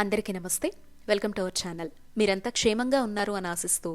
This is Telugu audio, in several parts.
అందరికీ నమస్తే. Welcome to our channel. మీరంతా క్షేమంగా ఉన్నారు అని ఆశిస్తూ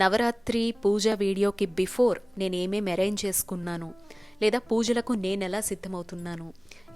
నవరాత్రి పూజ వీడియోకి బిఫోర్ నేను ఏమేమి అరేంజ్ చేసుకున్నాను లేదా పూజలకు నేను ఎలా సిద్ధమవుతున్నాను.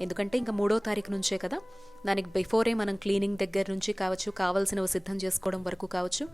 ఎందుకంటే ఇంకా మూడో తారీఖు నుంచే కదా. దానికి బిఫోరే మనం క్లీనింగ్ దగ్గర నుంచి కావచ్చు కావాల్సినవి సిద్ధం చేసుకోవడం వరకు కావచ్చు.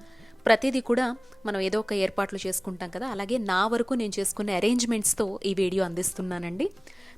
ప్రతిదీ కూడా మనం ఏదో ఒక ఏర్పాట్లు చేసుకుంటాం కదా. అలాగే నా వరకు నేను చేసుకున్న అరేంజ్మెంట్స్తో ఈ వీడియో అందిస్తున్నానండి.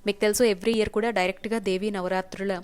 మీకు తెలుసు ఎవ్రీ ఇయర్ కూడా డైరెక్ట్గా దేవీ నవరాత్రుల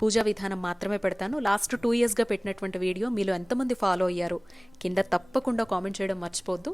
పూజా విధానం మాత్రమే పెడతాను. లాస్ట్ టూ ఇయర్స్గా పెట్టినటువంటి వీడియో మీలో ఎంతమంది ఫాలో అయ్యారు? కింద తప్పకుండా కామెంట్ చేయడం మర్చిపోద్దు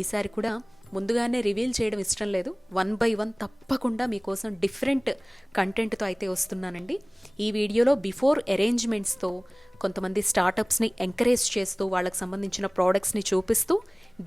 ఈసారి కూడా ముందుగానే రివీల్ చేయడం ఇష్టం లేదు. వన్ బై వన్ తప్పకుండా మీకోసం డిఫరెంట్ కంటెంట్తో అయితే వస్తున్నానండి. ఈ వీడియోలో బిఫోర్ అరేంజ్మెంట్స్తో కొంతమంది స్టార్టప్స్ని ఎంకరేజ్ చేస్తూ వాళ్ళకి సంబంధించిన ప్రోడక్ట్స్ని చూపిస్తూ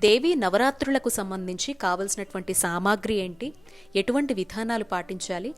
దేవి నవరాత్రులకు సంబంధించి కావలసినటువంటి సామాగ్రి ఏంటి? ఎటువంటి విధానాలు పాటించాలి?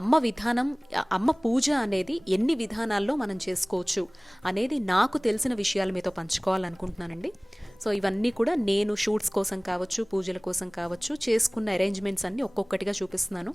అమ్మ విధానం అమ్మ పూజ అనేది ఎన్ని విధానాల్లో మనం చేసుకోవచ్చు అనేది నాకు తెలిసిన విషయాలు మీతో పంచుకోవాలనుకుంటున్నానండి. సో ఇవన్నీ కూడా నేను షూట్స్ కోసం కావచ్చు పూజల కోసం కావచ్చు చేసుకున్న అరేంజ్మెంట్స్ అన్ని ఒక్కొక్కటిగా చూపిస్తున్నాను.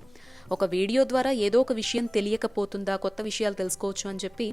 ఒక వీడియో ద్వారా ఏదో ఒక విషయం తెలియకపోతుందా కొత్త విషయాలు తెలుసుకోవచ్చు అని చెప్పి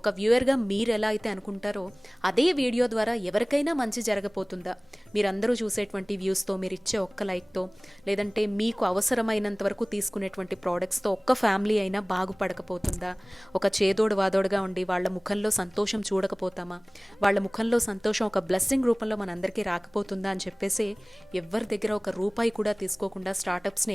ఒక వ్యూయర్గా మీరు ఎలా అయితే అనుకుంటారో అదే వీడియో ద్వారా ఎవరికైనా మంచి జరగపోతుందా? మీరందరూ చూసేటువంటి వ్యూస్తో మీరు ఇచ్చే ఒక్క లైక్తో లేదంటే మీకు అవసరం అవసరమైనంత వరకు తీసుకునేటువంటి ప్రోడక్ట్స్తో ఒక్క ఫ్యామిలీ అయినా బాగుపడకపోతుందా? ఒక చేదోడు వాదోడుగా ఉండి వాళ్ళ ముఖంలో సంతోషం చూడకపోతామా? వాళ్ళ ముఖంలో సంతోషం ఒక బ్లెస్సింగ్ రూపంలో మనందరికీ రాకపోతుందా అని చెప్పేసి ఎవరి దగ్గర ఒక రూపాయి కూడా తీసుకోకుండా స్టార్టప్స్ని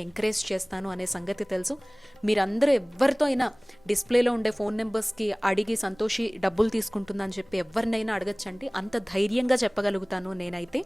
ఎంకరేజ్ చేస్తాను అనే సంగతి తెలుసు. మీరందరూ ఎవరితో అయినా డిస్ప్లేలో ఉండే ఫోన్ నెంబర్స్కి అడిగి సంతోషి డబ్బులు తీసుకుంటుందని చెప్పి ఎవరినైనా అడగచ్చండి. అంత ధైర్యంగా చెప్పగలుగుతాను నేనైతే.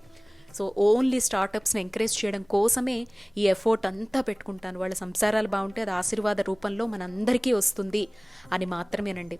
సో ఓన్లీ స్టార్టప్స్ని ఎంకరేజ్ చేయడం కోసమే ఈ ఎఫోర్ట్ అంతా పెట్టుకుంటాను. వాళ్ళ సంసారాలు బాగుంటే అది ఆశీర్వాద రూపంలో మనందరికీ వస్తుంది అని మాత్రమేనండి.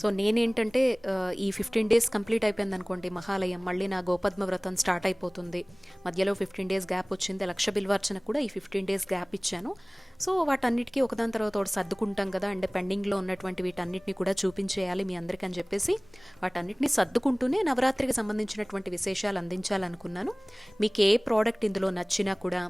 సో నేనేంటంటే ఈ ఫిఫ్టీన్ డేస్ కంప్లీట్ అయిపోయింది అనుకోండి మహాలయం మళ్ళీ నా గోపద్మ వ్రతం స్టార్ట్ అయిపోతుంది. మధ్యలో ఫిఫ్టీన్ డేస్ గ్యాప్ వచ్చింది లక్ష బిల్వార్చన కూడా ఈ ఫిఫ్టీన్ డేస్ గ్యాప్ ఇచ్చాను. సో వాటన్నిటికీ ఒకదాని తర్వాత ఒకటి సర్దుకుంటాం కదా అండ్ పెండింగ్లో ఉన్నటువంటి వీటన్నిటిని కూడా చూపించేయాలి మీ అందరికీ అని చెప్పేసి వాటన్నిటిని సర్దుకుంటూనే నవరాత్రికి సంబంధించినటువంటి విశేషాలు అందించాలనుకున్నాను. మీకు ఏ ప్రోడక్ట్ ఇందులో నచ్చినా కూడా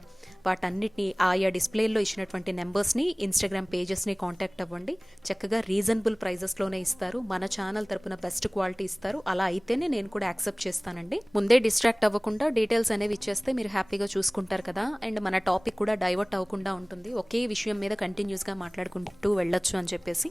వాటన్నిటిని ఆయా డిస్ప్లేలో ఇచ్చినటువంటి నెంబర్స్ని ఇన్స్టాగ్రామ్ పేజెస్ని కాంటాక్ట్ అవ్వండి. చక్కగా రీజనబుల్ ప్రైజెస్లోనే ఇస్తారు. మన ఛానల్ తరపున బెస్ట్ క్వాలిటీ ఇస్తారు. అలా అయితేనే నేను కూడా యాక్సెప్ట్ చేస్తానండి. ముందే డిస్ట్రాక్ట్ అవ్వకుండా డీటెయిల్స్ అనేవి ఇచ్చేస్తే మీరు హ్యాపీగా చూసుకుంటారు కదా. అండ్ మన టాపిక్ కూడా డైవర్ట్ అవ్వకుండా ఉంటుంది. ఒకే విషయం మీద కంటిన్యూస్గా మాట్లాడుకుంటూ వెళ్ళొచ్చు అని చెప్పేసి.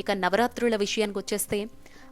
ఇక నవరాత్రుల విషయానికి వచ్చేస్తే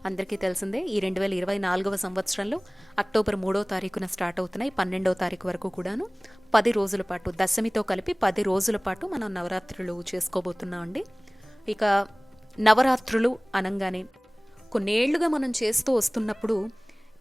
అందరికీ తెలిసిందే ఈ రెండు వేల ఇరవై నాలుగవ సంవత్సరంలో అక్టోబర్ మూడో తారీఖున స్టార్ట్ అవుతున్నాయి పన్నెండవ తారీఖు వరకు కూడాను. పది రోజుల పాటు దశమితో కలిపి పది రోజుల పాటు మనం నవరాత్రులు చేసుకోబోతున్నామండి. ఇక నవరాత్రులు అనంగానే. కొన్నేళ్ళుగా మనం చేస్తూ వస్తున్నప్పుడు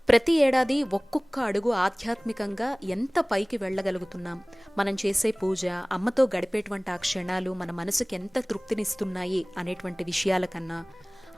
ప్రతి ఏడాది ఒక్కొక్క అడుగు ఆధ్యాత్మికంగా ఎంత పైకి వెళ్ళగలుగుతున్నాం? మనం చేసే పూజ అమ్మతో గడిపేటువంటి ఆ క్షణాలు మన మనసుకి ఎంత తృప్తినిస్తున్నాయి అనేటువంటి విషయాల కన్నా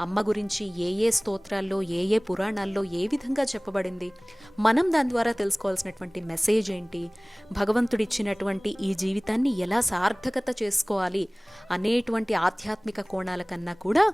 అమ్మ గురించి ఏ ఏ స్తోత్రాల్లో ఏ ఏ పురాణాల్లో ఏ విధంగా చెప్పబడింది? మనం దాని ద్వారా తెలుసుకోవాల్సినటువంటి మెసేజ్ ఏంటి? భగవంతుడిచ్చినటువంటి ఈ జీవితాన్ని ఎలా సార్థకత చేసుకోవాలి అనేటువంటి ఆధ్యాత్మిక కోణాల కన్నా కూడా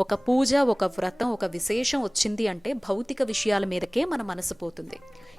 ఒక పూజ ఒక వ్రతం ఒక విశేషం వచ్చింది అంటే భౌతిక విషయాల మీదకే మన మనసు పోతుంది.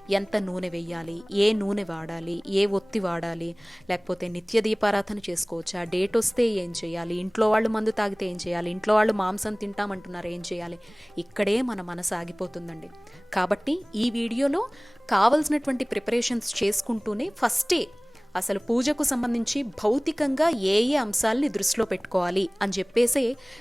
ఎంత నూనె వెయ్యాలి ఏ నూనె వాడాలి? ఏ ఒత్తి వాడాలి? లేకపోతే నిత్య దీపారాధన చేసుకోవచ్చా? డేట్ వస్తే ఏం చేయాలి? ఇంట్లో వాళ్ళు మందు తాగితే ఏం చేయాలి? ఇంట్లో వాళ్ళు మాంసం తింటామంటున్నారు ఏం చేయాలి? ఇక్కడే మన మనసు ఆగిపోతుందండి. కాబట్టి ఈ వీడియోలో కావలసినటువంటి ప్రిపరేషన్స్ చేసుకుంటూనే ఫస్టే అసలు పూజకు సంబంధించి భౌతికంగా ఏ ఏ అంశాలని దృష్టిలో పెట్టుకోవాలి అని చెప్పేసి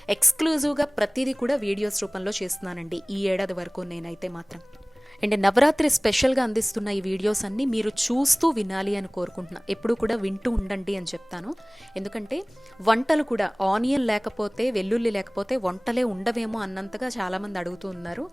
ఎక్స్క్లూజివ్గా ప్రతిదీ కూడా వీడియోస్ రూపంలో చేస్తున్నానండి. ఈ ఏడాది వరకు నేనైతే మాత్రం. అండ్ నవరాత్రి స్పెషల్గా అందిస్తున్న ఈ వీడియోస్ అన్నీ మీరు చూస్తూ వినాలి అని కోరుకుంటున్నా. ఎప్పుడు కూడా వింటూ ఉండండి అని చెప్తాను. ఎందుకంటే వంటలు కూడా ఆనియన్ లేకపోతే వెల్లుల్లి లేకపోతే వంటలే ఉండవేమో అన్నంతగా చాలామంది అడుగుతూ ఉన్నారు.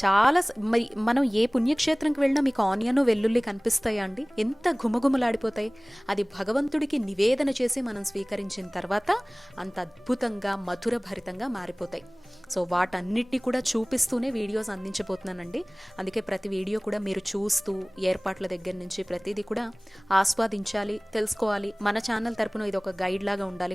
చాలా మరి మనం ఏ పుణ్యక్షేత్రంకి వెళ్ళినా మీకు ఆనియన్ వెల్లుల్లి కనిపిస్తాయా అండి? ఎంత ఘుమఘుమలాడిపోతాయి. అది భగవంతుడికి నివేదన చేసి మనం స్వీకరించిన తర్వాత అంత అద్భుతంగా మధుర భరితంగా మారిపోతాయి. సో వాటన్నిటిని కూడా చూపిస్తూనే వీడియోస్ అందించబోతున్నానండి. అందుకే ప్రతి వీడియో కూడా మీరు చూస్తూ ఏర్పాట్ల దగ్గర నుంచి ప్రతిదీ కూడా ఆస్వాదించాలి తెలుసుకోవాలి. మన ఛానల్ తరపున ఇది ఒక గైడ్ లాగా ఉండాలి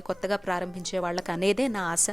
కొత్తగా ప్రారంభించే వాళ్ళకి అనేదే నా ఆశ.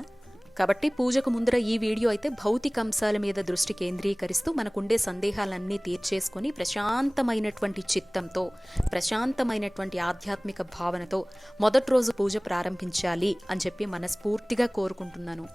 కాబట్టి పూజకు ముందర ఈ వీడియో అయితే భౌతిక అంశాల మీద దృష్టి కేంద్రీకరిస్తూ మనకుండే సందేహాలన్నీ తీర్చేసుకొని ప్రశాంతమైనటువంటి చిత్తంతో ప్రశాంతమైనటువంటి ఆధ్యాత్మిక భావనతో మొదటి రోజు పూజ ప్రారంభించాలి అని చెప్పి మనస్ఫూర్తిగా కోరుకుంటున్నాను.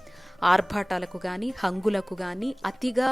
ఆర్భాటాలకు కానీ హంగులకు కానీ అతిగా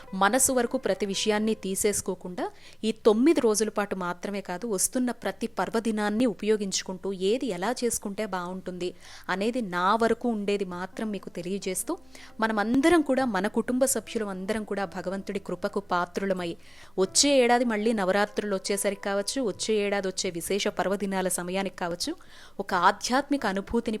మనసు వరకు ప్రతి విషయాన్ని తీసేసుకోకుండా ఈ తొమ్మిది రోజుల పాటు మాత్రమే కాదు వస్తున్న ప్రతి పర్వదినాన్ని ఉపయోగించుకుంటూ ఏది ఎలా చేసుకుంటే బాగుంటుంది అనేది నా వరకు ఉండేది మాత్రం మీకు తెలియజేస్తూ మనమందరం కూడా మన కుటుంబ సభ్యులు అందరం కూడా భగవంతుడి కృపకు పాత్రులమై వచ్చే ఏడాది మళ్ళీ నవరాత్రులు వచ్చేసరికి కావచ్చు వచ్చే ఏడాది వచ్చే విశేష పర్వదినాల సమయానికి కావచ్చు ఒక ఆధ్యాత్మిక అనుభూతిని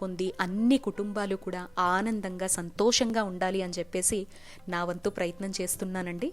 పొంది అన్ని కుటుంబాలు కూడా ఆనందంగా సంతోషంగా సంతోషంగా ఉండాలి అని చెప్పేసి నా వంతు ప్రయత్నం చేస్తున్నానండి.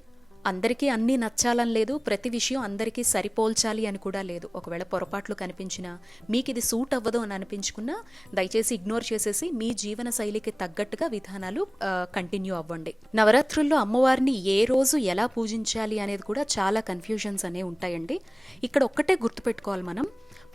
అందరికీ అన్నీ నచ్చాలని లేదు ప్రతి విషయం అందరికీ సరిపోల్చాలి అని కూడా లేదు. ఒకవేళ పొరపాట్లు కనిపించినా మీకు ఇది సూట్ అవ్వదు అని అనిపించుకున్నా దయచేసి ఇగ్నోర్ చేసేసి మీ జీవన శైలికి తగ్గట్టుగా విధానాలు కంటిన్యూ అవ్వండి. నవరాత్రుల్లో అమ్మవారిని ఏ రోజు ఎలా పూజించాలి అనేది కూడా చాలా కన్ఫ్యూజన్స్ అనేవి ఉంటాయండి. ఇక్కడ ఒక్కటే గుర్తుపెట్టుకోవాలి మనం.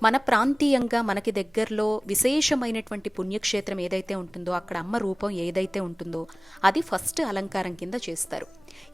మన ప్రాంతీయంగా మనకి దగ్గరలో విశేషమైనటువంటి పుణ్యక్షేత్రం ఏదైతే ఉంటుందో అక్కడ అమ్మ రూపం ఏదైతే ఉంటుందో అది ఫస్ట్ అలంకారం కింద చేస్తారు.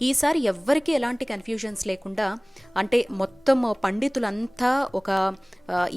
ఈసారి ఎవరికి ఎలాంటి కన్ఫ్యూజన్స్ లేకుండా అంటే మొత్తం పండితులంతా ఒక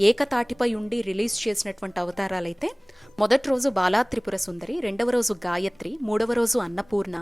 ఏకతాటిపై ఉండి రిలీజ్ చేసినటువంటి అవతారాలైతే మొదటి రోజు బాలా త్రిపుర సుందరి రెండవ రోజు గాయత్రి మూడవ రోజు అన్నపూర్ణ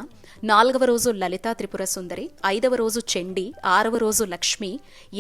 నాలుగవ రోజు లలితా త్రిపుర సుందరి ఐదవ రోజు చండి ఆరవ రోజు లక్ష్మి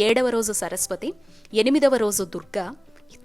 ఏడవ రోజు సరస్వతి ఎనిమిదవ రోజు దుర్గా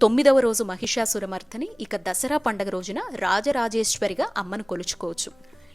తొమ్మిదవ రోజు మహిషాసురమర్థని ఇక దసరా పండగ రోజున రాజరాజేశ్వరిగా అమ్మను కొలుచుకోవచ్చు.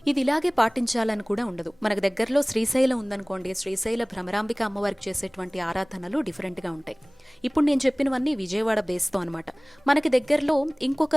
ఇది ఇలాగే పాటించాలని కూడా ఉండదు. మనకు దగ్గరలో శ్రీశైలం ఉందనుకోండి శ్రీశైల భ్రమరాంబిక అమ్మవారికి చేసేటువంటి ఆరాధనలు డిఫరెంట్గా ఉంటాయి. ఇప్పుడు నేను చెప్పినవన్నీ విజయవాడ బేస్తో అనమాట మనకి దగ్గరలో ఇంకొక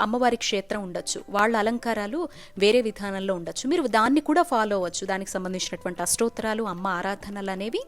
అమ్మవారి క్షేత్రం ఉండొచ్చు. వాళ్ళ అలంకారాలు వేరే విధానంలో ఉండొచ్చు. మీరు దాన్ని కూడా ఫాలో అవ్వచ్చు. దానికి సంబంధించినటువంటి అష్టోత్తరాలు అమ్మ ఆరాధనలు అనేవి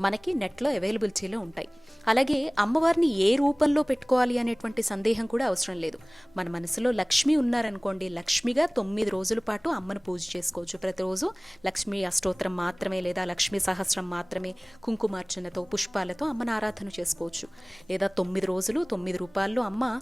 మనకి నెట్లో అవైలబిలిటీలో ఉంటాయి. అలాగే అమ్మవారిని ఏ రూపంలో పెట్టుకోవాలి అనేటువంటి సందేహం కూడా అవసరం లేదు. మన మనసులో లక్ష్మి ఉన్నారనుకోండి లక్ష్మిగా తొమ్మిది రోజుల పాటు అమ్మను పూజ చేసుకోవచ్చు. ప్రతిరోజు లక్ష్మి అష్టోత్తరం మాత్రమే లేదా లక్ష్మీ సహస్రం మాత్రమే కుంకుమార్చనతో పుష్పాలతో అమ్మను ఆరాధన చేసుకోవచ్చు. లేదా తొమ్మిది రోజులు తొమ్మిది రూపాల్లో అమ్మ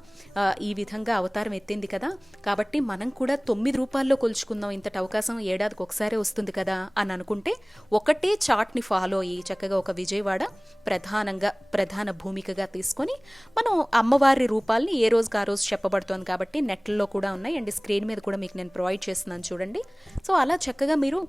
ఈ విధంగా అవతారం ఎత్తింది కదా కాబట్టి మనం కూడా తొమ్మిది రూపాల్లో కొలుచుకుందాం. ఇంతటి అవకాశం ఏడాదికి ఒకసారి వస్తుంది కదా అని అనుకుంటే ఒకటే చాట్ని ఫాలో అయ్యి చక్కగా ఒక విజయవాడ ప్రధానంగా ప్రధాన భూమికగా తీసుకొని మనం అమ్మవారి రూపాల్ని ఏ రోజుకి ఆ రోజు చెప్పబడుతోంది కాబట్టి నెట్లో కూడా ఉన్నాయి. అండ్ స్క్రీన్ మీద కూడా మీకు నేను ప్రొవైడ్ చేస్తున్నాను చూడండి. సో అలా చక్కగా మీరు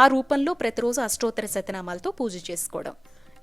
ఆ రూపంలో ప్రతిరోజు అష్టోత్తర శతనామాలతో పూజ చేసుకోవడం.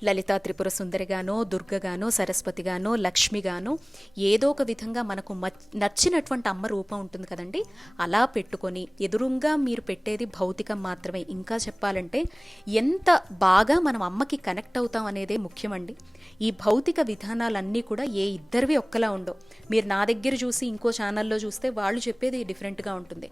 లలితా త్రిపుర సుందరిగానో దుర్గగానో సరస్వతిగానో లక్ష్మిగానో ఏదో ఒక విధంగా మనకు నచ్చినటువంటి అమ్మ రూపం ఉంటుంది కదండి. అలా పెట్టుకొని ఎదురుంగా మీరు పెట్టేది భౌతికం మాత్రమే. ఇంకా చెప్పాలంటే ఎంత బాగా మనం అమ్మకి కనెక్ట్ అవుతాం అనేదే ముఖ్యమండి. ఈ భౌతిక విధానాలన్నీ కూడా ఏ ఇద్దరివి ఒక్కలా ఉండవు. మీరు నా దగ్గర చూసి ఇంకో ఛానల్లో చూస్తే వాళ్ళు చెప్పేది డిఫరెంట్గా ఉంటుంది.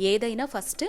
ఏదైనా ఫస్ట్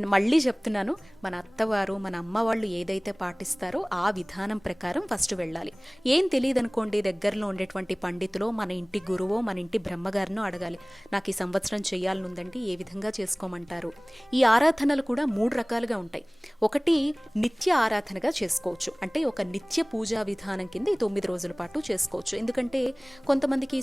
మళ్ళీ చెప్తున్నాను మన అత్తవారు మన అమ్మ వాళ్ళు ఏదైతే పాటిస్తారో ఆ విధానం ప్రకారం ఫస్ట్ వెళ్ళాలి. ఏం తెలియదు అనుకోండి దగ్గరలో ఉండేటువంటి పండితులో మన ఇంటి గురువో మన ఇంటి బ్రహ్మగారినో అడగాలి. నాకు ఈ సంవత్సరం చేయాలని ఏ విధంగా చేసుకోమంటారు? ఈ ఆరాధనలు కూడా మూడు రకాలుగా ఉంటాయి. ఒకటి నిత్య ఆరాధనగా చేసుకోవచ్చు. అంటే ఒక నిత్య పూజా విధానం కింద ఈ తొమ్మిది రోజుల పాటు చేసుకోవచ్చు. ఎందుకంటే కొంతమందికి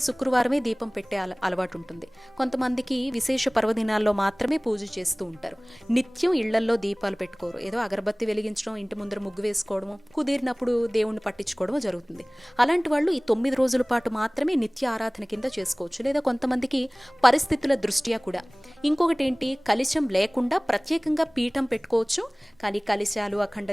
శుక్రవారమే దీపం పెట్టే అల- అలవాటు ఉంటుంది కొంతమందికి విశేష పర్వదినాల్లో మాత్రమే పూజ చేస్తూ ఉంటారు. నిత్యం ఇళ్ళల్లో దీపాలు పెట్టుకోరు. ఏదో అగరబత్తి వెలిగించడం ఇంటి ముందర ముగ్గు వేసుకోవడము కుదిరినప్పుడు దేవుణ్ణి పట్టించుకోవడం జరుగుతుంది. అలాంటి వాళ్ళు ఈ తొమ్మిది రోజుల పాటు మాత్రమే నిత్య ఆరాధన కింద చేసుకోవచ్చు. లేదా కొంతమందికి పరిస్థితుల దృష్ట్యా కూడా. ఇంకొకటి ఏంటి? కలిశం లేకుండా ప్రత్యేకంగా పీఠం పెట్టుకోవచ్చు. కానీ కలిశాలు అఖండ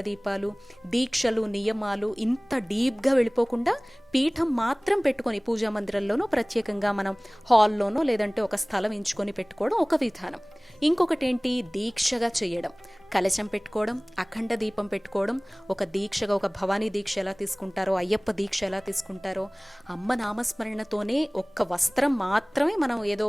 దీపాలు దీక్షలు నియమాలు ఇంత డీప్గా వెళ్ళిపోకుండా segunda, పీఠం మాత్రం పెట్టుకొని పూజా మందిరంలోనూ ప్రత్యేకంగా మనం హాల్లోనో లేదంటే ఒక స్థలం ఎంచుకొని పెట్టుకోవడం ఒక విధానం. ఇంకొకటి ఏంటి దీక్షగా చేయడం. కలశం పెట్టుకోవడం అఖండ దీపం పెట్టుకోవడం ఒక దీక్షగా ఒక భవానీ దీక్ష ఎలా తీసుకుంటారో అయ్యప్ప దీక్ష ఎలా తీసుకుంటారో అమ్మ నామస్మరణతోనే ఒక్క వస్త్రం మాత్రమే మనం ఏదో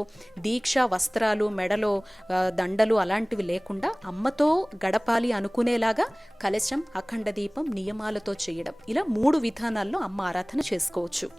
దీక్ష వస్త్రాలు మెడలో దండలు అలాంటివి లేకుండా అమ్మతో గడపాలి అనుకునేలాగా కలశం అఖండ దీపం నియమాలతో చేయడం. ఇలా మూడు విధానాల్లో అమ్మ ఆరాధన చేసుకోవచ్చు.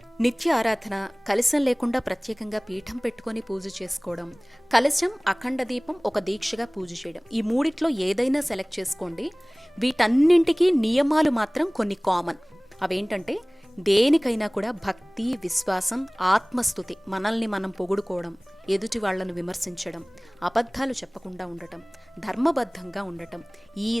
నిత్య ఆరాధన కలశం లేకుండా ప్రత్యేకంగా పీఠం పెట్టుకొని పూజ చేసుకోవడం కలశం అఖండ దీపం ఒక దీక్షగా పూజ చేయడం. ఈ మూడిట్లో ఏదైనా సెలెక్ట్ చేసుకోండి. వీటన్నింటికీ నియమాలు మాత్రం కొన్ని కామన్. అవేంటంటే దేనికైనా కూడా భక్తి విశ్వాసం ఆత్మస్థుతి మనల్ని మనం పొగుడుకోవడం ఎదుటి వాళ్ళను విమర్శించడం అబద్ధాలు చెప్పకుండా ఉండటం ధర్మబద్ధంగా ఉండటం ఈ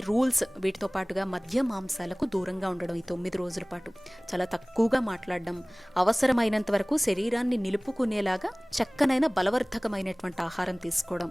రూల్స్ వీటితో పాటుగా మద్య మాంసాలకు దూరంగా ఉండడం ఈ తొమ్మిది రోజుల పాటు. చాలా తక్కువగా మాట్లాడడం అవసరమైనంత వరకు శరీరాన్ని నిలుపుకునేలాగా చక్కనైన బలవర్ధకమైనటువంటి ఆహారం తీసుకోవడం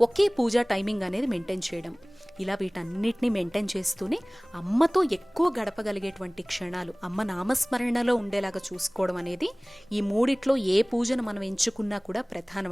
ఒకే పూజా టైమింగ్ అనేది మెయింటైన్ చేయడం. ఇలా వీటన్నిటిని మెయింటైన్ చేస్తూనే అమ్మతో ఎక్కువ గడపగలిగేటువంటి క్షణాలు అమ్మ నామస్మరణలో ఉండేలాగా చూసుకోవడం అనేది ఈ మూడిట్లో ఏ పూజను మనం ఎంచుకున్నా కూడా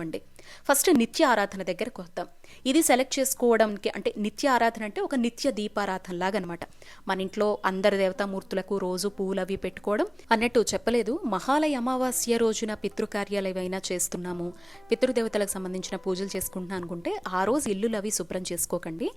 అండి ఫస్ట్ నిత్య ఆరాధన దగ్గరకు వద్దాం. ఇది సెలెక్ట్ చేసుకోవడానికి అంటే నిత్య ఆరాధన అంటే ఒక నిత్య దీపారాధన లాగా అనమాట మన ఇంట్లో అందరి దేవతామూర్తులకు రోజు పూలు అవి పెట్టుకోవడం అన్నట్టు చెప్పలేదు. మహాలయ అమావాస్య రోజున పితృకార్యాలు ఏవైనా చేస్తున్నాము పితృదేవతలకు సంబంధించిన పూజలు చేసుకుంటున్నా అనుకుంటే ఆ రోజు ఇల్లులు అవి శుభ్రం చేసుకోకండి.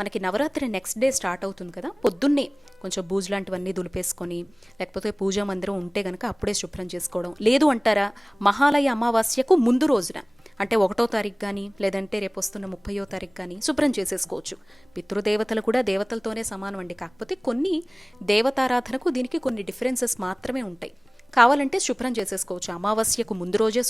మనకి నవరాత్రి నెక్స్ట్ డే స్టార్ట్ అవుతుంది కదా పొద్దున్నే కొంచెం బూజు లాంటివన్నీ దులిపేసుకొని లేకపోతే పూజా మందిరం ఉంటే గనక అప్పుడే శుభ్రం చేసుకోవడం. లేదు అంటారా? మహాలయ అమావాస్యకు ముందు రోజున. అంటే ఒకటో తారీఖు కానీ లేదంటే రేపు వస్తున్న ముప్పయో తారీఖు కానీ శుభ్రం చేసేసుకోవచ్చు. పితృదేవతలు కూడా దేవతలతోనే సమానం అండి. కాకపోతే కొన్ని దేవతారాధనకు దీనికి కొన్ని డిఫరెన్సెస్ మాత్రమే ఉంటాయి. కావాలంటే శుభ్రం చేసేసుకోవచ్చు. అమావాస్యకు ముందు రోజే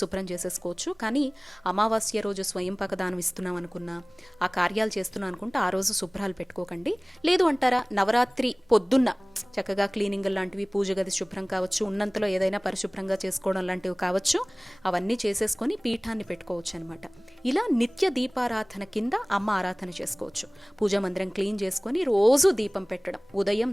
శుభ్రం చేసేసుకోవచ్చు. కానీ అమావాస్య రోజు స్వయం పకదానం ఇస్తున్నాం అనుకున్నా ఆ కార్యాలు చేస్తున్నాం అనుకుంటే ఆ రోజు శుభ్రాలు పెట్టుకోకండి. లేదు అంటారా నవరాత్రి పొద్దున్న చక్కగా క్లీనింగ్ లాంటివి పూజ గది శుభ్రం కావచ్చు ఉన్నంతలో ఏదైనా పరిశుభ్రంగా చేసుకోవడం లాంటివి కావచ్చు అవన్నీ చేసేసుకొని పీఠాన్ని పెట్టుకోవచ్చు అనమాట ఇలా నిత్య దీపారాధన కింద అమ్మ ఆరాధన చేసుకోవచ్చు. పూజా మందిరం క్లీన్ చేసుకొని రోజు దీపం పెట్టడం ఉదయం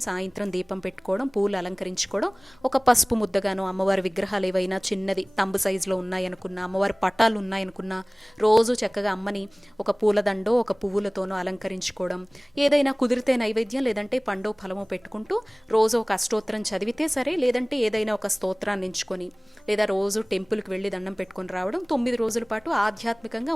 సాయంత్రం దీపం పెట్టుకోవడం పూలు అలంకరించుకోవడం ఒక పసుపు ముద్దగాను అమ్మవారి విగ్రహాలు ఏవైనా చిన్నది తంబు సైజులో ఉన్నాయనుకున్నా అమ్మవారి పటాలు ఉన్నాయనుకున్నా రోజు చక్కగా అమ్మని ఒక పూలదండో ఒక పువ్వులతోనో అలంకరించుకోవడం ఏదైనా కుదిరితే నైవేద్యం లేదంటే పండో ఫలమో పెట్టుకుంటూ రోజు ఒక అష్టోత్తరం చదివితే సరే లేదంటే ఏదైనా ఒక స్తోత్రాన్ని ఎంచుకొని లేదా రోజు టెంపుల్కి వెళ్ళి దండం పెట్టుకొని రావడం తొమ్మిది రోజుల పాటు ఆధ్యాత్మికంగా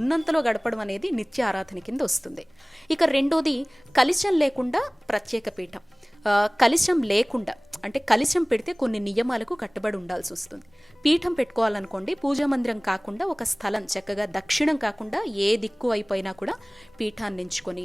ఉన్నంతలో గడపడం అనేది నిత్య ఆరాధన కింద వస్తుంది. ఇక రెండోది కలిశం లేకుండా ప్రత్యేక పీఠం. కలిశం లేకుండా అంటే కలిశం పెడితే కొన్ని నియమాలకు కట్టుబడి ఉండాల్సి వస్తుంది. పీఠం పెట్టుకోవాలనుకోండి పూజా మందిరం కాకుండా ఒక స్థలం చక్కగా దక్షిణం కాకుండా ఏ దిక్కు అయిపోయినా కూడా పీఠాన్ని ఎంచుకొని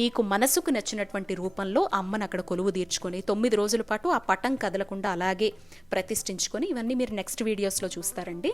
మీకు మనసుకు నచ్చినటువంటి రూపంలో అమ్మను అక్కడ కొలువు తీర్చుకొని తొమ్మిది రోజుల పాటు ఆ పటం కదలకుండా అలాగే ప్రతిష్ఠించుకొని ఇవన్నీ మీరు నెక్స్ట్ వీడియోస్లో చూస్తారండి.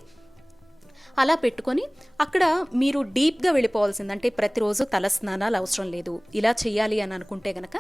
అలా పెట్టుకొని అక్కడ మీరు డీప్గా వెళ్ళిపోవాల్సింది అంటే ప్రతిరోజు తల స్నానాలు అవసరం లేదు. ఇలా చేయాలి అని అనుకుంటే గనక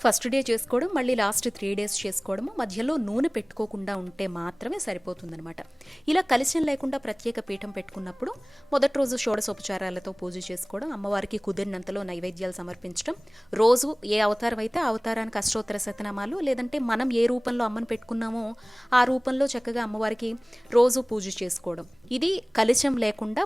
ఫస్ట్ డే చేసుకోవడం మళ్ళీ లాస్ట్ త్రీ డేస్ చేసుకోవడము మధ్యలో నూనె పెట్టుకోకుండా ఉంటే మాత్రమే సరిపోతుందనమాట ఇలా కలిసిన లేకుండా ప్రత్యేక పీఠం పెట్టుకున్నప్పుడు మొదటి రోజు షోడశోపచారాలతో పూజ చేసుకోవడం అమ్మవారికి కుదిరినంతలో నైవేద్యాలు సమర్పించడం రోజు ఏ అవతారం అయితే అవతారానికి అష్టోత్తర శతనామాలు లేదంటే మనం ఏ రూపంలో అమ్మను పెట్టుకున్నామో ఆ రూపంలో చక్కగా అమ్మవారికి రోజు పూజ చేసుకోవడం. ఇది కలిశం లేకుండా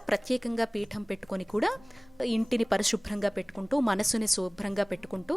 ప్రత్యేకంగా పీఠం పెట్టుకొని కూడా ఇంటిని పరిశుభ్రంగా పెట్టుకుంటూ మనసుని శుభ్రంగా పెట్టుకుంటూ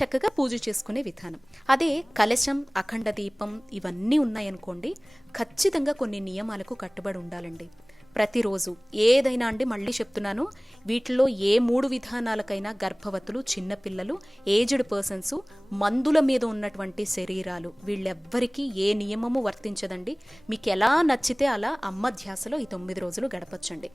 చక్కగా పూజ చేసుకునే విధానం. అదే కలశం అఖండ దీపం ఇవన్నీ ఉన్నాయనుకోండి ఖచ్చితంగా కొన్ని నియమాలకు కట్టుబడి ఉండాలండి. ప్రతిరోజు ఏదైనా అండి మళ్ళీ చెప్తున్నాను వీటిలో ఏ మూడు విధానాలకైనా గర్భవతులు చిన్నపిల్లలు ఏజ్డ్ పర్సన్స్ మందుల మీద ఉన్నటువంటి శరీరాలు. వీళ్ళెవ్వరికీ ఏ నియమము వర్తించదండి. మీకు ఎలా నచ్చితే అలా అమ్మ ధ్యాసలో ఈ తొమ్మిది రోజులు గడపచ్చండి.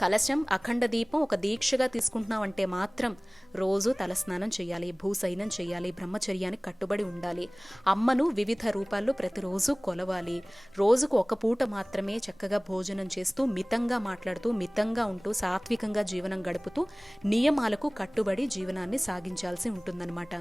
కలశం అఖండ దీపం ఒక దీక్షగా తీసుకుంటున్నామంటే మాత్రం రోజు తలస్నానం చేయాలి భూసైనం చేయాలి బ్రహ్మచర్యానికి కట్టుబడి ఉండాలి. అమ్మను వివిధ రూపాల్లో ప్రతిరోజు కొలవాలి. రోజుకు ఒక పూట మాత్రమే చక్కగా భోజనం చేస్తూ మితంగా మాట్లాడుతూ మితంగా ఉంటూ సాత్వికంగా జీవనం గడుపుతూ నియమాలకు కట్టుబడి జీవనాన్ని సాగించాల్సి ఉంటుందన్నమాట.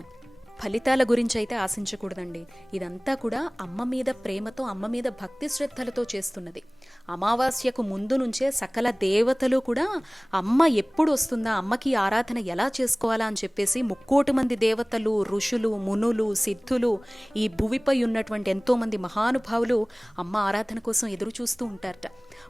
ఫలితాల గురించి అయితే ఆశించకూడదండి. ఇదంతా కూడా అమ్మ మీద ప్రేమతో అమ్మ మీద భక్తి శ్రద్ధలతో చేస్తున్నది. అమావాస్యకు ముందు నుంచే సకల దేవతలు కూడా అమ్మ ఎప్పుడు వస్తుందా అమ్మకి ఆరాధన ఎలా చేసుకోవాలా అని చెప్పేసి ముక్కోటి మంది దేవతలు ఋషులు మునులు సిద్ధులు ఈ భువిపై ఉన్నటువంటి ఎంతోమంది మహానుభావులు అమ్మ ఆరాధన కోసం ఎదురు చూస్తూ ఉంటారట.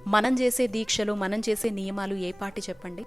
మనం చేసే దీక్షలు మనం చేసే నియమాలు ఏ పాటి చెప్పండి?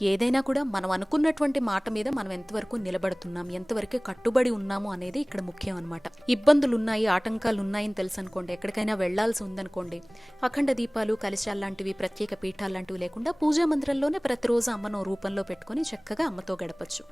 ఏదైనా కూడా మనం అనుకున్నటువంటి మాట మీద మనం ఎంతవరకు నిలబడుతున్నాం ఎంతవరకు కట్టుబడి ఉన్నాము అనేది ఇక్కడ ముఖ్యం అనమాట ఇబ్బందులు ఉన్నాయి ఆటంకాలు ఉన్నాయని తెలుసు అనుకోండి ఎక్కడికైనా వెళ్ళాల్సి ఉందనుకోండి అఖండ దీపాలు కలిశాలు లాంటివి ప్రత్యేక పీఠాలు లాంటివి లేకుండా పూజా మందిరంలోనే ప్రతిరోజు అమ్మను రూపంలో పెట్టుకొని చక్కగా అమ్మతో గడపచ్చు.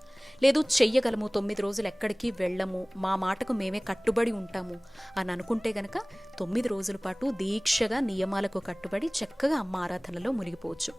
లేదు చెయ్యగలము తొమ్మిది రోజులు ఎక్కడికి వెళ్ళము మా మాటకు మేమే కట్టుబడి ఉంటాము అని అనుకుంటే గనక తొమ్మిది రోజుల పాటు దీక్షగా నియమాలకు కట్టుబడి చక్కగా అమ్మ ఆరాధనలో మునిగిపోవచ్చు.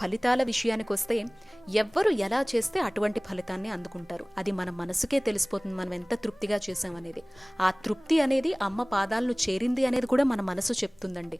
ఫలితాల విషయానికి వస్తే ఎవ్వరు ఎలా చేస్తే అటువంటి ఫలితాన్ని అందుకుంటారు? అది మన మనసుకే తెలిసిపోతుంది. మనం ఎంత తృప్తిగా చేసామనేది ఆ తృప్తి అనేది అమ్మ పాదాలను చేరింది అనేది కూడా మన మనసు చెప్తుందండి.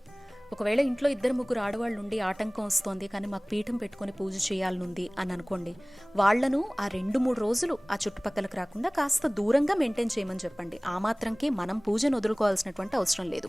ఒకవేళ ఇంట్లో ఇద్దరు ముగ్గురు ఆడవాళ్ళు ఉండి ఆటంకం వస్తోంది కానీ మాకు పీఠం పెట్టుకొని పూజ చేయాలనుంది అని అనుకోండి వాళ్ళను ఆ రెండు మూడు రోజులు ఆ చుట్టుపక్కలకు రాకుండా కాస్త దూరంగా మెయింటైన్ చేయమని చెప్పండి. ఆ మాత్రంకి మనం పూజను వదులుకోవాల్సినటువంటి అవసరం లేదు.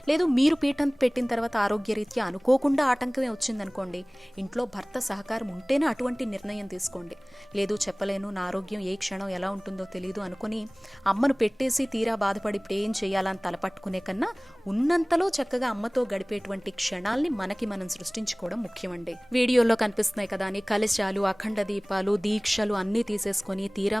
లేదు మీరు పీఠం పెట్టిన తర్వాత ఆరోగ్యరీత్యా అనుకోకుండా ఆటంకమే వచ్చిందనుకోండి ఇంట్లో భర్త సహకారం ఉంటేనే అటువంటి నిర్ణయం తీసుకోండి. లేదు చెప్పలేను నా ఆరోగ్యం ఏ క్షణం ఎలా ఉంటుందో తెలియదు అనుకుని అమ్మను పెట్టేసి తీరా బాధపడి ఇప్పుడు ఏం చేయాలని తలపట్టుకునే కన్నా ఉన్నంతలో చక్కగా అమ్మతో గడిపేటువంటి క్షణాల్ని మనకి మనం సృష్టించుకోవడం ముఖ్యమండి. వీడియోలో కనిపిస్తున్నాయి కదా అని కలశాలు అఖండ దీపాలు దీక్షలు అన్నీ తీసేసుకొని తీరా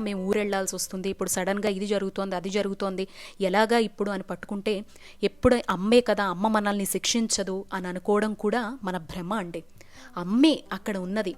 మేము ఊరెళ్ళాల్సి వస్తుంది. ఇప్పుడు సడన్గా ఇది జరుగుతోంది అది జరుగుతోంది. ఎలాగా ఇప్పుడు అని పట్టుకుంటే ఎప్పుడు అమ్మే కదా అమ్మ మనల్ని శిక్షించదు అని అనుకోవడం కూడా మన భ్రమ అండి. అమ్మే అక్కడ ఉన్నది.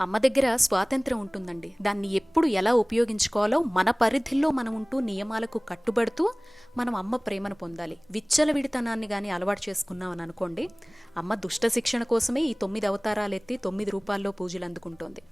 అమ్మ దగ్గర స్వాతంత్రం ఉంటుందండి. దాన్ని ఎప్పుడు ఎలా ఉపయోగించుకోవాలో మన పరిధిలో మనం ఉంటూ నియమాలకు కట్టుబడుతూ మనం అమ్మ ప్రేమను పొందాలి. విచ్చలవిడితనాన్ని కానీ అలవాటు చేసుకున్నామని అనుకోండి అమ్మ దుష్ట శిక్షణ కోసమే ఈ తొమ్మిది అవతారాలు ఎత్తి తొమ్మిది రూపాల్లో పూజలు అందుకుంటోంది.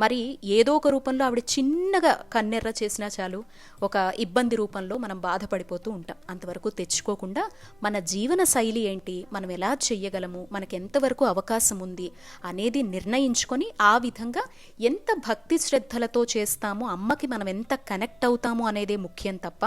మరి ఏదో ఒక రూపంలో ఆవిడ చిన్నగా కన్నెర్ర చేసినా చాలు ఒక ఇబ్బంది రూపంలో మనం బాధపడిపోతూ ఉంటాం. అంతవరకు తెచ్చుకోకుండా మన జీవన శైలి ఏంటి మనం ఎలా చెయ్యగలము మనకు ఎంతవరకు అవకాశం ఉంది అనేది నిర్ణయించుకొని ఆ విధంగా ఎంత భక్తి శ్రద్ధలతో చేస్తామో అమ్మకి మనం ఎంత కనెక్ట్ అవుతాము అనేదే ముఖ్యం తప్ప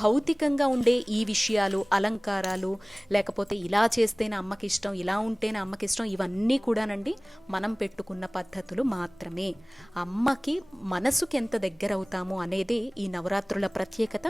భౌతికంగా ఉండే ఈ విషయాలు అలంకారాలు లేకపోతే ఇలా చేస్తేనే అమ్మకి ఇష్టం ఇలా ఉంటేనే అమ్మకి ఇష్టం ఇవన్నీ కూడానండి మనం పెట్టుకున్న పద్ధతులు మాత్రమే. అమ్మకి మనసుకి ఎంత దగ్గర అవుతామో అనేది ఈ నవరాత్రుల ప్రత్యేకత.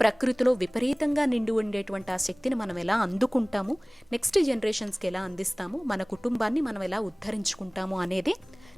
ప్రకృతిలో విపరీతంగా నిండి ఉండేటువంటి ఆ శక్తిని మనం ఎలా అందుకుంటాము నెక్స్ట్ జనరేషన్స్కి ఎలా అందిస్తాము మన కుటుంబాన్ని మనం ఎలా ఉద్ధరించుకుంటాము అనేది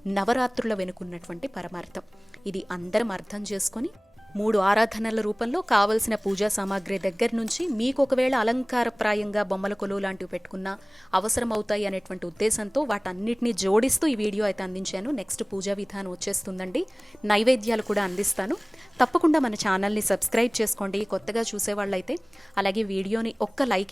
నవరాత్రుల వెనుకున్నటువంటి పరమార్థం. ఇది అందరం అర్థం చేసుకొని మూడు ఆరాధనల రూపంలో కావలసిన పూజా సామాగ్రి దగ్గర నుంచి మీకు ఒకవేళ అలంకారప్రాయంగా బొమ్మల కొలువు లాంటివి పెట్టుకున్నా అవసరం అవుతాయి అనేటువంటి ఉద్దేశంతో వాటన్నిటిని జోడిస్తూ ఈ వీడియో అయితే అందించాను. నెక్స్ట్ పూజా విధానం వచ్చేస్తుందండి. నైవేద్యాలు కూడా అందిస్తాను. తప్పకుండా మన ఛానల్ని సబ్స్క్రైబ్ చేసుకోండి. కొత్తగా చూసేవాళ్ళైతే అలాగే వీడియోని ఒక్క లైక్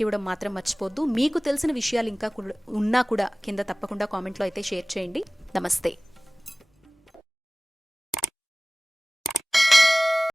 ఇవ్వడం మాత్రం మర్చిపోద్దు మీకు తెలిసిన విషయాలు ఇంకా కూడా- ఉన్నా కూడా కింద తప్పకుండా కామెంట్లో అయితే షేర్ చేయండి. నమస్తే.